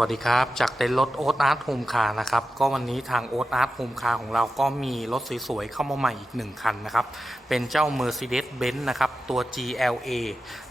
วัสดีครับ จากเต็นท์รถโอ๊ตอาร์ตโฮมคาร์นะครับ ก็วันนี้ทางโอ๊ตอาร์ตโฮมคาร์ของเราก็มีรถสวยๆเข้ามาใหม่อีกหนึ่งคันนะครับ เป็นเจ้า Mercedes-Benz นะครับ ตัว GLA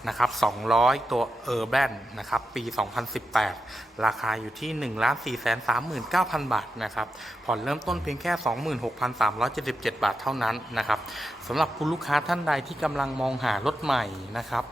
นะครับ 200 ตัว Urban นะครับ ปี 2018 ราคาอยู่ที่ 1 4 3 9 0 0 0 บาทนะครับ ผ่อนเริ่มต้นเพียงแค่ 26,377 บาทเท่านั้นนะครับสำหรับคุณลูกค้าท่านใดที่กำลังมองหารถใหม่นะครับ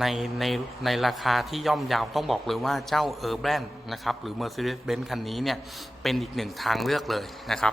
ในในในราคาที่ย่อมยาวต้องบอกเลยว่าเจ้า u r b a n นะครับหรือ Mercedes-Benz คันนี้เนี่ยเป็นอีกหนึ่งทางเลือกเลยนะครับ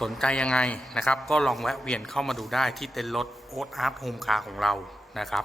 สนใจยังไงนะครับ ก็ลองแวะเวียนเข้ามาดูได้ที่เต็นท์รถโอทอาร์ตโฮมคาร์ของเรานะครับ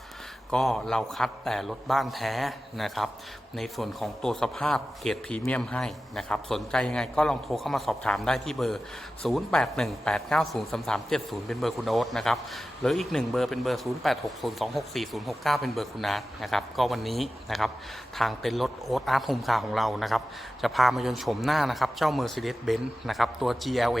ก็เราคัดแต่รถบ้านแท้นะครับ ในส่วนของตัวสภาพเกียรติพรีเมียมให้นะครับ สนใจยังไงก็ลองโทรเข้ามาสอบถามได้ที่เบอร์ 0818903370 เป็นเบอร์คุณโอ๊ตนะครับ หรืออีกหนึ่งเบอร์เป็นเบอร์ 0860264069 เป็นเบอร์คุณนัทนะครับ ก็วันนี้นะครับทางเต็นท์รถโอ๊ตอาร์ตโฮมคาร์ของเรานะครับ จะพามายนชมหน้านะครับเจ้า Mercedes-Benz นะครับตัว GLA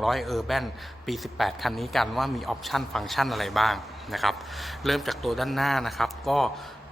200 Urban ปี 18 คันนี้กันว่ามีออปชั่นฟังก์ชันอะไรบ้าง นะครับ เริ่มจากตัวด้านหน้านะครับ ก็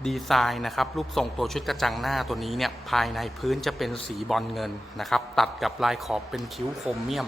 ดีไซน์นะครับรูปทรงตัวชุดกระจังหน้าตัวนี้เนี่ยภายในพื้นจะเป็นสีบอลเงินนะครับ ตัดกับลายขอบเป็นคิ้วโครเมียม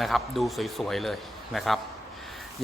นะครับ ดูสวยๆเลยนะครับ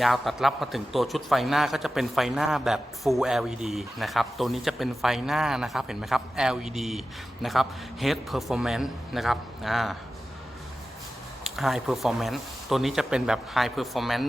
ยาวตัดรับมาถึงตัวชุดไฟหน้าก็จะเป็นไฟหน้าแบบ Full LED นะครับ ตัวนี้จะเป็นไฟหน้านะครับเห็นไหมครับ LED นะครับ Head Performance นะครับอ่า High Performance ตัวนี้จะเป็นแบบ High Performance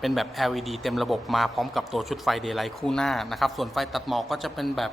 เป็นแบบ LED เต็มระบบมาพร้อมกับตัวชุดไฟเดย์ไลท์คู่หน้านะครับ ส่วนไฟตัดหมอกก็จะเป็นแบบ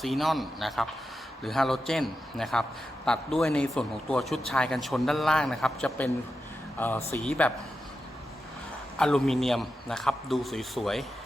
ซีนอนนะครับหรือฮาโลเจนนะครับตัดด้วยในส่วนของตัวชุดชายกันชนด้านล่างนะครับ จะเป็นสีแบบอลูมิเนียมนะครับ ดูสวยๆ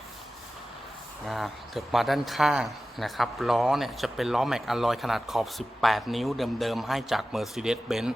อ่าเถิบมาด้านข้างนะครับ ล้อเนี่ยจะเป็นล้อแม็กอลลอยขนาดขอบ 18 นิ้วเดิมๆ ให้จาก Mercedes-Benz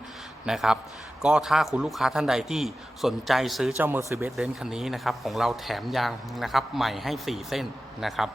นะครับ ก็ถ้าคุณลูกค้าท่านใดที่สนใจซื้อเจ้า Mercedes-Benz คันนี้นะครับ ของเราแถมยางนะครับใหม่ให้ 4 เส้นนะครับ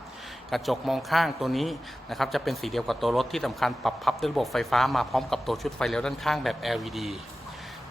กระจกมองข้างตัวนี้นะครับจะเป็นสีเดียวกับตัวรถที่สำคัญปรับพับด้วยระบบไฟฟ้ามาพร้อมกับตัวชุดไฟเลี้ยวด้านข้างแบบ LED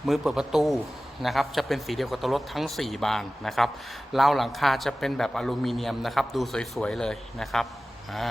มือเปิดประตู นะครับ จะเป็นสีเดียวกับตัวรถทั้ง 4 บานนะครับราวหลังคาจะเป็นแบบอลูมิเนียมนะครับ ดูสวยๆเลยนะครับอ่า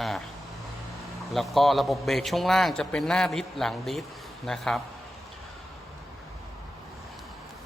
แล้วก็ระบบเบรกช่วงล่างจะเป็นหน้าดิสหลังดิสนะครับ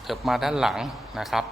เถิบมาด้านหลังนะครับ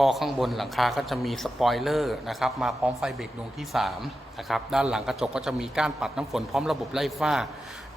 ก็ข้างบนหลังคาก็จะมีสปอยเลอร์นะครับมาพร้อมไฟเบรกดวงที่3นะครับด้านหลังกระจกก็จะมีก้านปัดน้ำฝนพร้อมระบบไล่ฝ้า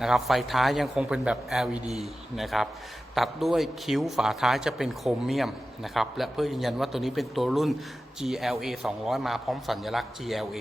นะครับไฟท้ายยังคงเป็นแบบ LED นะครับตัดด้วยคิ้วฝาท้ายจะเป็นโครเมียมนะครับและเพื่อยืนยันว่าตัวนี้เป็นตัวรุ่น GLA 200 มาพร้อมสัญลักษณ์ GLA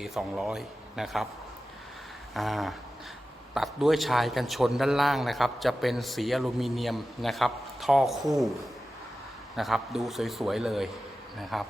200 นะครับตัดด้วยชายกันชนด้านล่างนะครับ จะเป็นสีอลูมิเนียมนะครับ ท่อคู่นะครับ ดูสวย ๆ เลย นะครับ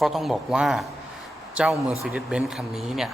ก็ต้องบอกว่าเจ้า Mercedes-Benz คันนี้เนี่ย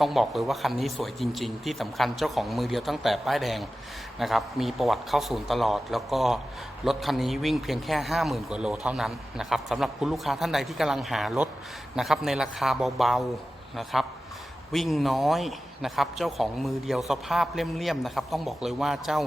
ต้องบอกเลยว่าคันนี้สวยจริง ๆ ที่สำคัญเจ้าของมือเดียวตั้งแต่ป้ายแดงนะครับ มีประวัติเข้าศูนย์ตลอด แล้วก็รถคันนี้วิ่งเพียงแค่ 50,000 กว่าโลเท่านั้นนะครับสำหรับคุณลูกค้าท่านใดที่กำลังหารถนะครับในราคาเบาๆนะครับ วิ่งน้อยนะครับ เจ้าของมือเดียวสภาพเลี่ยมๆนะครับ ต้องบอกเลยว่าเจ้า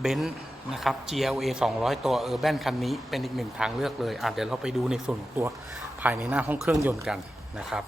เบนซ์นะครับ GLA 200 ตัว Urban คันนี้เป็นอีกหนึ่งทางเลือกเลยอะเดี๋ยวเราไปดูในส่วนของตัวภายในหน้าห้องเครื่องยนต์กันนะครับ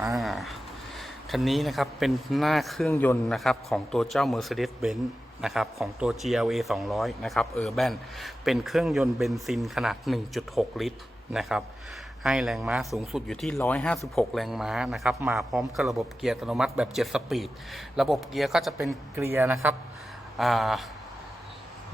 อ่าคันนี้นะครับเป็นหน้าเครื่องยนต์นะครับของตัวเจ้า Mercedes-Benz นะครับของตัว GLA 200 นะครับ Urban เป็นเครื่องยนต์เบนซินขนาด 1.6 ลิตรนะครับให้แรงม้าสูงสุดอยู่ที่ 156 แรงม้านะครับ มาพร้อมกับระบบเกียร์อัตโนมัติแบบ 7 สปีด ระบบเกียร์ก็จะเป็นเกียร์นะครับ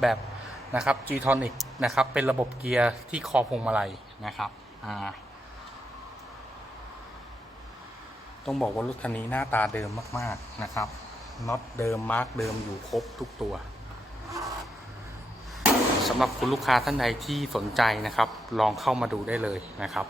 แบบนะครับ G-Tonic นะครับ เป็นระบบเกียร์ที่คอพวงมาลัยนะครับต้องบอกว่ารถคันนี้หน้าตาเดิมมาก ๆ นะครับ น็อตเดิมมาร์กเดิมอยู่ครบทุกตัวสำหรับคุณลูกค้าท่านใดที่สนใจนะครับ ลองเข้ามาดูได้เลยนะครับ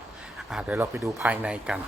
เดี๋ยวเราไปดูภายในกัน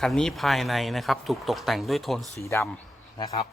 คันนี้ภายในนะครับถูกตกแต่งด้วยโทนสีดำนะครับ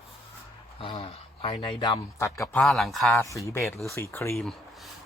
ภายในดำตัดกับผ้าหลังคาสีเบจหรือสีครีม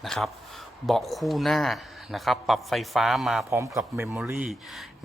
นะครับเบาะคู่หน้านะครับ ปรับไฟฟ้ามาพร้อมกับเมมโมรี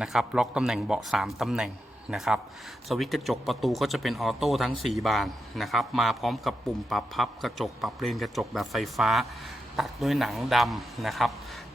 นะครับ ล็อกตำแหน่งเบาะ 3 ตำแหน่ง นะครับ สวิตช์กระจกประตูก็จะเป็นออโต้ทั้ง 4 บานนะครับ มาพร้อมกับปุ่มปรับพับกระจกปรับเลนกระจกแบบไฟฟ้า ตัดด้วยหนังดำนะครับ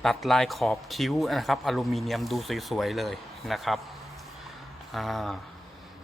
ตัดลายขอบคิ้วนะครับอลูมิเนียมดูสวยๆเลยนะครับ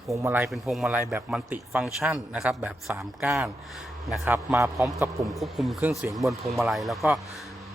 พวงมาลัยเป็นพวงมาลัยแบบมัลติฟังก์ชันนะครับแบบ 3 ก้านนะครับ มาพร้อมกับปุ่มควบคุมเครื่องเสียงบนพวงมาลัยแล้วก็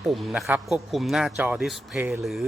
ปุ่มนะครับควบคุมหน้าจอดิสเพย์หรือ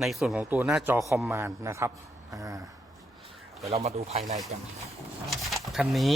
ในส่วนของตัวหน้าจอคอมมานด์นะครับอ่า เดี๋ยวเรามาดูภายในกัน คันนี้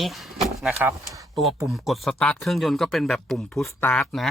นะครับ ตัวปุ่มกดสตาร์ทเครื่องยนต์ก็เป็นแบบปุ่มพุชสตาร์ทนะ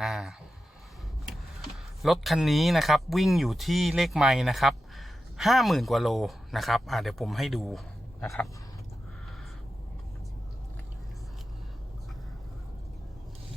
อ่ารถคันนี้นะครับวิ่งอยู่ที่เลขไม้นะครับห้าหมื่นกว่าโลนะครับ อ่าเดี๋ยวผมให้ดูนะครับ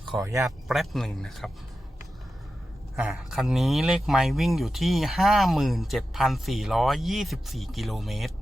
ขออนุญาตแป๊บหนึ่งนะครับ อ่าคันนี้เลขไม้วิ่งอยู่ที่ห้าหมื่นเจ็ดพันสี่ร้อยยี่สิบสี่กิโลเมตร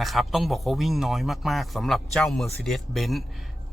นะครับ ต้องบอกว่าวิ่งน้อยมากๆสำหรับเจ้า Mercedes-Benz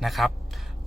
นะครับ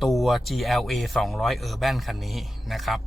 ตัว GLA 200 Urban คันนี้นะครับ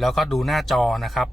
แล้วก็ดูหน้าจอนะครับ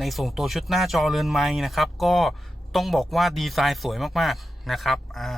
ในส่วนตัวชุดหน้าจอเรือนไม้นะครับ ก็ต้องบอกว่าดีไซน์สวยมากๆนะครับ อ่า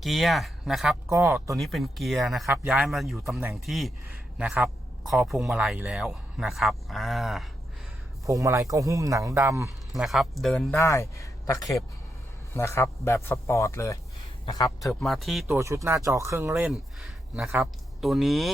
เกียร์นะครับ ก็ตัวนี้เป็นเกียร์นะครับ ย้ายมาอยู่ตำแหน่งที่นะครับ คอพวงมาลัยแล้วนะครับอ่าพวงมาลัยก็หุ้มหนังดำนะครับ เดินได้ตะเข็บนะครับ แบบสปอร์ตเลยนะครับเถิบมาที่ตัวชุดหน้าจอเครื่องเล่นนะครับ ตัวนี้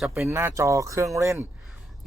จะเป็นหน้าจอเครื่องเล่น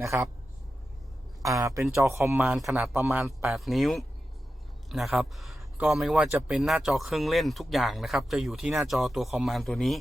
นะครับอ่าเป็นจอคอมมานด์ขนาดประมาณ 8 นิ้วนะครับ ก็ไม่ว่าจะเป็นหน้าจอเครื่องเล่นทุกอย่างนะครับ จะอยู่ที่หน้าจอตัวคอมมานด์ตัวนี้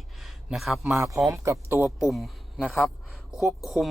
นะครับ มาพร้อมกับตัวปุ่มนะครับ ควบคุม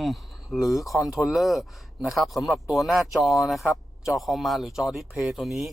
หรือคอนโทรลเลอร์นะครับสำหรับตัวหน้าจอนะครับ จอคอมมาหรือจอดิสเพย์ตัวนี้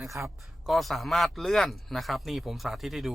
นะครับ ก็สามารถเลื่อนนะครับ นี่ผมสาธิตให้ดู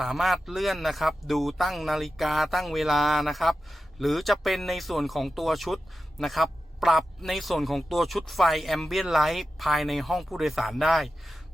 สามารถเลื่อนนะครับ ดูตั้งนาฬิกาตั้งเวลานะครับ หรือจะเป็นในส่วนของตัวชุดนะครับ ปรับในส่วนของตัวชุดไฟแอมเบียนไลท์ภายในห้องผู้โดยสารได้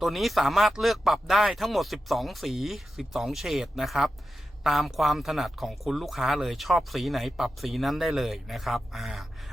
ตัวนี้สามารถเลือกปรับได้ทั้งหมด 12 สี 12 เฉดนะครับ ตามความถนัดของคุณลูกค้าเลยชอบสีไหนปรับสีนั้นได้เลยนะครับ อ่า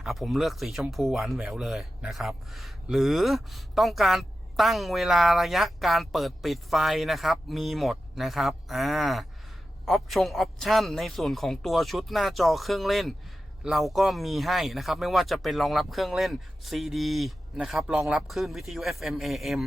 อะผมเลือกสีชมพูหวานแหววเลยนะครับ หรือต้องการตั้งเวลาระยะการเปิดปิดไฟนะครับ มีหมดนะครับ อ่า ออปชงออปชันในส่วนของตัวชุดหน้าจอเครื่องเล่น เราก็มีให้นะครับ ไม่ว่าจะเป็นรองรับเครื่องเล่น CD นะครับ รองรับคลื่นวิทยุ FM AM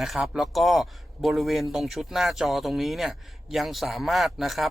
นะครับแล้วก็บริเวณตรงชุดหน้าจอตรงนี้เนี่ยยังสามารถนะครับ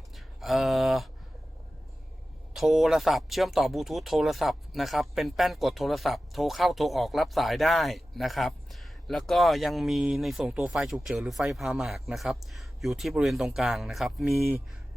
โทรศัพท์เชื่อมต่อบลูทูธโทรศัพท์นะครับเป็นแป้นกดโทรศัพท์โทรเข้าโทรออกรับสายได้นะครับ แล้วก็ยังมีในส่วนตัวไฟฉุกเฉินหรือไฟพาหมากนะครับอยู่ที่บริเวณตรงกลางนะครับมี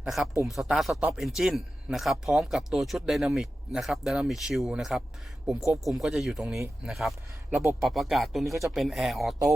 นะครับปุ่ม Start Stop Engine นะครับพร้อมกับตัวชุด Dynamic นะครับ Dynamic Shield นะครับปุ่มควบคุมก็จะอยู่ตรงนี้นะครับ ระบบปรับอากาศตัวนี้ก็จะเป็น Air Auto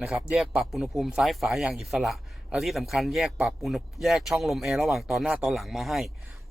นะครับแยกปรับอุณหภูมิซ้ายฝาอย่างอิสระ แล้วที่สำคัญแยกปรับอุณหแยกช่องลมแอร์ระหว่างตอนหน้าตอนหลังมาให้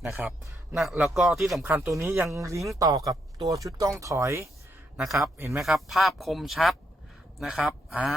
นะครับนะแล้วก็ที่สำคัญตัวนี้ยังลิงก์ต่อกับตัวชุดกล้องถอยนะครับ เห็นไหมครับ ภาพคมชัดนะครับอ่า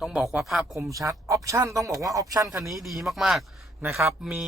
ต้องบอกว่าภาพคมชัดออปชันต้องบอกว่าออปชันคันนี้ดีมากๆนะครับ มี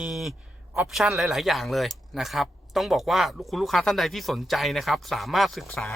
ออปชันหลาย ๆ อย่างเลยนะครับ ต้องบอกว่าคุณลูกค้าท่านใดที่สนใจนะครับ สามารถศึกษา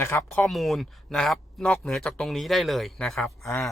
นะครับ ข้อมูลนะครับ นอกเหนือจากตรงนี้ได้เลยนะครับอ่า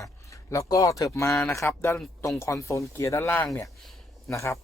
แล้วก็เถิบมานะครับ ด้านตรงคอนโซลเกียร์ด้านล่างเนี่ยนะครับ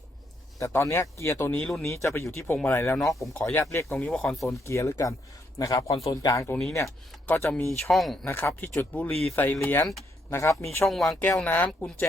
แต่ตอนนี้เกียร์ตัวนี้รุ่นนี้จะไปอยู่ที่พวงมาลัยแล้วเนาะผมขออนุญาตเรียกตรงนี้ว่าคอนโซลเกียร์หรือกันนะครับคอนโซลกลางตรงนี้เนี่ยก็จะมีช่องนะครับ ที่จุดบุหรี่ใส่เหรียญนะครับ มีช่องวางแก้วน้ำกุญแจ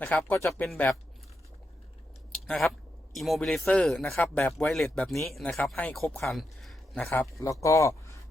นะครับ ก็จะเป็นแบบนะครับอิโมบิเลเซอร์นะครับ แบบไวเลสแบบนี้นะครับ ให้ครบครันนะครับ แล้วก็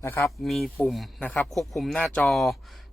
นะครับ มีปุ่มนะครับควบคุมหน้าจอ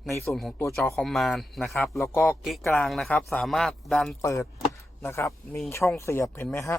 ในส่วนของตัวจอคอมมานด์นะครับ แล้วก็เกะกกลางนะครับ สามารถดันเปิดนะครับ มีช่องเสียบเห็นไหมฮะ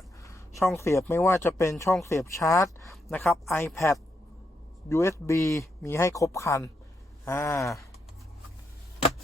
ช่องเสียบไม่ว่าจะเป็นช่องเสียบชาร์จนะครับ iPad USB มีให้ครบคัน อ่า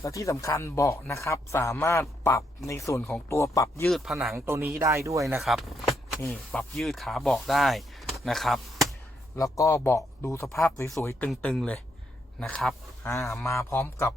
และที่สำคัญเบาะนะครับ สามารถปรับในส่วนของตัวปรับยืดผนังตัวนี้ได้ด้วยนะครับ นี่ปรับยืดขาเบาะได้นะครับ แล้วก็เบาะดูสภาพสวยๆตึงๆเลยนะครับอ่ามาพร้อมกับ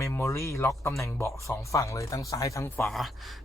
Memory ล็อกตำแหน่งเบาะสองฝั่งเลยทั้งซ้ายทั้งฝา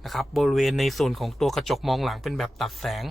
นะครับบริเวณในส่วนของตัวกระจกมองหลังเป็นแบบตัดแสง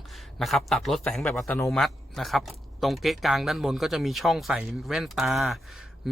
นะครับ ตัดลดแสงแบบอัตโนมัตินะครับ ตรงเกะกลางด้านบนก็จะมีช่องใส่แว่นตา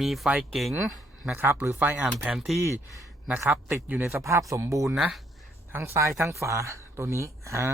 มีไฟเก๋งนะครับ หรือไฟอ่านแผนที่นะครับ ติดอยู่ในสภาพสมบูรณ์นะ ทั้งซ้ายทั้งฝาตัวนี้อ่า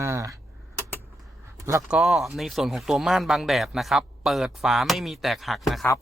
แล้วก็ในส่วนของตัวม่านบังแดดนะครับ เปิดฝาไม่มีแตกหักนะครับ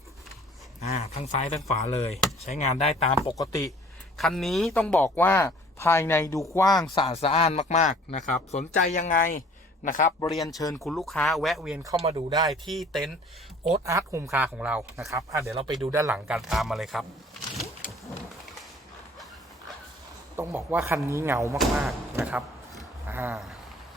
อ่าทั้งซ้ายทั้งขวาเลย ใช้งานได้ตามปกติ คันนี้ต้องบอกว่าภายในดูกว้างสะอาดสะอ้านมากๆนะครับ สนใจยังไงนะครับเรียนเชิญคุณลูกค้าแวะเวียนเข้ามาดูได้ที่เต็นท์โอ๊ตอาร์ตโฮมคาของเรานะครับอะเดี๋ยวเราไปดูด้านหลังกันตามมาเลยครับ ต้องบอกว่าคันนี้เงามากๆนะครับ อ่า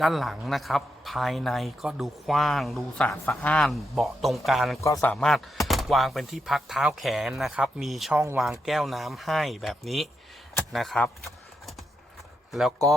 ด้านหลังนะครับ ภายในก็ดูกว้าง ดูสะอาดสะอ้าน เบาะตรงกลางก็สามารถวางเป็นที่พักเท้าแขนนะครับ มีช่องวางแก้วน้ำให้แบบนี้นะครับ แล้วก็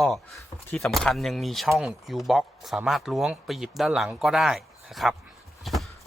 ที่สำคัญยังมีช่อง U-box สามารถล้วงไปหยิบด้านหลังก็ได้นะครับ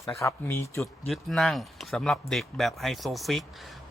นะครับ มีจุดยึดนั่งสำหรับเด็กแบบไอโซฟิก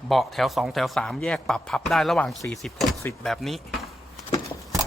เบาะแถว 2 แถว 3 แยกปรับพับได้ระหว่าง 40-60 แบบนี้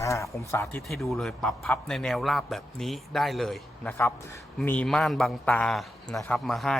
อ่าผมสาธิตให้ดูเลยปรับพับในแนวราบแบบนี้ได้เลยนะครับ มีม่านบังตานะครับมาให้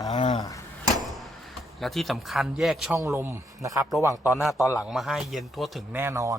อ่าแล้วที่สำคัญแยกช่องลมนะครับ ระหว่างตอนหน้าตอนหลังมาให้เย็นทั่วถึงแน่นอน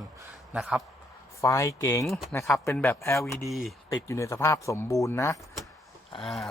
นะครับ ไฟเก๋งนะครับเป็นแบบ LED ติดอยู่ในสภาพสมบูรณ์นะ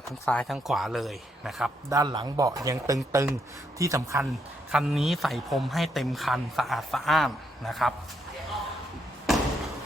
ทั้งซ้ายทั้งขวาเลยนะครับ ด้านหลังเบาะยังตึงๆ ที่สำคัญคันนี้ใส่พรมให้เต็มคันสะอาดสะอ้านนะครับ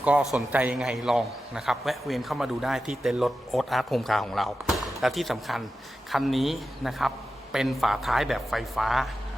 ก็สนใจยังไงลองนะครับแวะเวียนเข้ามาดูได้ที่เต็นท์รถโอ๊ตอาร์ตโฮมคาร์ของเรา และที่สำคัญคันนี้นะครับเป็นฝาท้ายแบบไฟฟ้า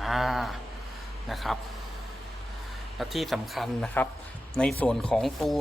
อ่านะครับ และที่สำคัญนะครับในส่วนของตัว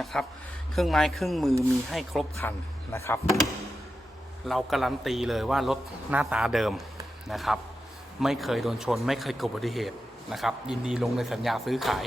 นะครับ เครื่องไม้เครื่องมือมีให้ครบคันนะครับ เราการันตีเลยว่ารถหน้าตาเดิมนะครับ ไม่เคยโดนชน ไม่เคยเกิดอุบัติเหตุนะครับ ยินดีลงในสัญญาซื้อขาย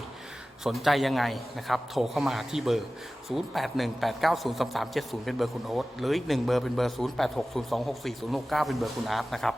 สนใจยังไงนะครับ โทรเข้ามาที่เบอร์ 0818903370 เป็นเบอร์คุณโอ๊ตหรืออีกหนึ่งเบอร์เป็นเบอร์ 0860264069 เป็นเบอร์คุณอาร์ตนะครับ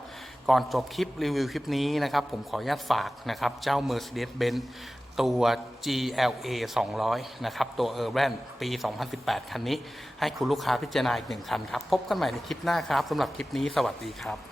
ก่อนจบคลิปรีวิวคลิปนี้นะครับ ผมขออนุญาตฝากนะครับ เจ้า Mercedes-Benz ตัว GLA 200 นะครับ ตัว Urban ปี 2018 คันนี้ ให้คุณลูกค้าพิจารณาอีกหนึ่งคันครับ พบกันใหม่ในคลิปหน้าครับสำหรับคลิปนี้สวัสดีครับ